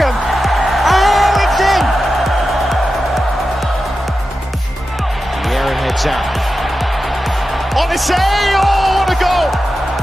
Beckham. Oh, it's in. Vieira heads out. Oliseh! Oh, what a goal!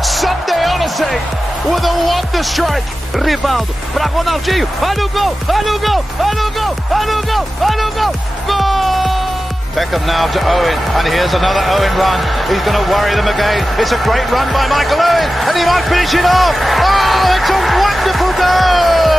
Sunday Oliseh with a wonder strike. Rivaldo para Ronaldinho. Olha o gol! Olha o gol! Olha o gol! Olha o gol! Olha o gol! Gol! Beckham now to Owen, and here's another Owen run. He's going to worry them again. It's a great run by Michael Owen, and he might finish it off. Oh, it's a wonderful goal!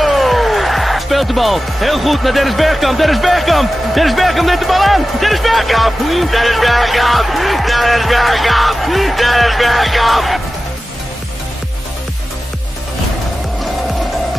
Speelt de bal. Heel goed naar Dennis Bergkamp. Dennis Bergkamp. Dennis Bergkamp neemt de bal aan. Dennis Bergkamp. Dennis Bergkamp. Dennis Bergkamp. Dennis Bergkamp.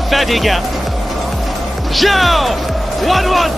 Fadiga. Zhao. 1-1.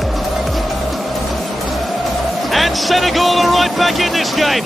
And Senegal are right back in this game.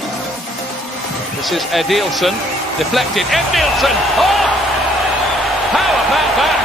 This is Edilson. Deflected. Edilson. Oh! How about that?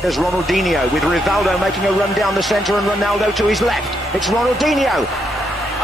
There's Ronaldinho with Rivaldo making a run down the centre and Ronaldo to his left. It's Ronaldinho.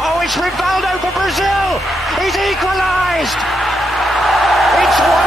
Oh, it's Rivaldo for Brazil. He's equalised. It's 1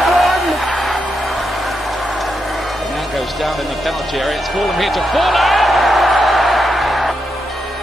1. Man goes down in the penalty area. It's fallen here to Fuller.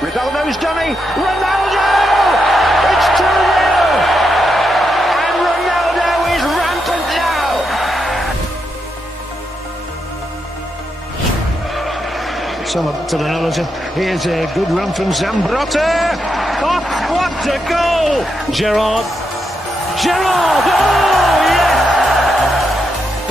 Rivaldo's dummy. Ronaldo! The knowledge. Here's a good run from Zambrotta. Oh, what a goal! Gerrard. Gerrard! Oh, yes!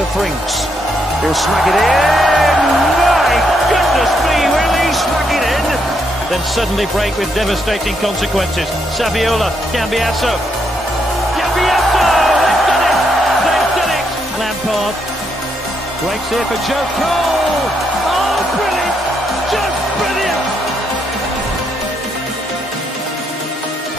The Frings. He'll smack it in. My goodness me, will he smack it in? Then suddenly break with devastating consequences. Saviola, Cambiasso. Cambiasso! They've done it! They've done it! Lampard. Breaks here for Joe Cole. Oh, brilliant!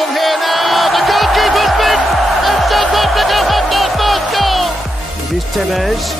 It's on here now. The goalkeeper's missed, and South Africa have their first goal. It is Tevez.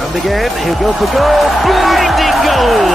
And again, he'll go for goal. Blinding goal!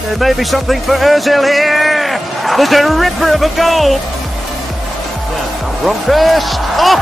There may be something for Ozil here. There's a ripper of a goal. Ronfest. Oh,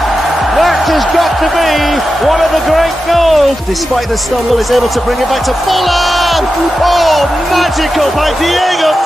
that has got to be one of the great goals. Despite the stumble, is able to bring it back to Forlan. Oh, magical by Diego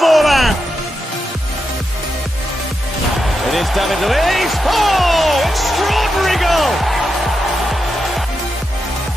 David Luiz. Oh, extraordinary goal!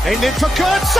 Aimed in for Götze.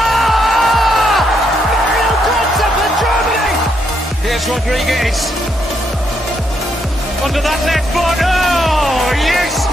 Mario Götze for Germany. Here's Rodriguez. Onto that left foot. Oh, yes!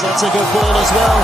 So that's a good ball as well.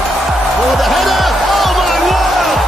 Oh, the header! Oh my word!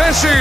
Messi.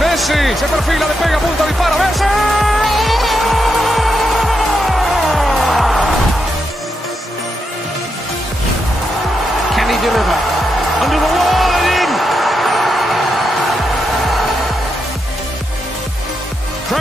Messi se perfila, le pega, punta, dispara. Messi.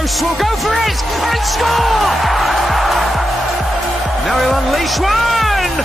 Kroos will go for it and score. Now he'll unleash one.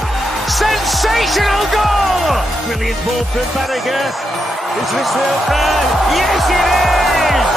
Sensational goal. Brilliant ball from Banniger. Is this the opener? Yes, it is!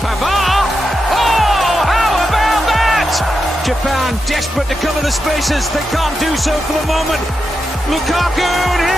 Pavard! Oh, how about that? Japan desperate to cover the spaces. They can't do so for the moment. Lukaku,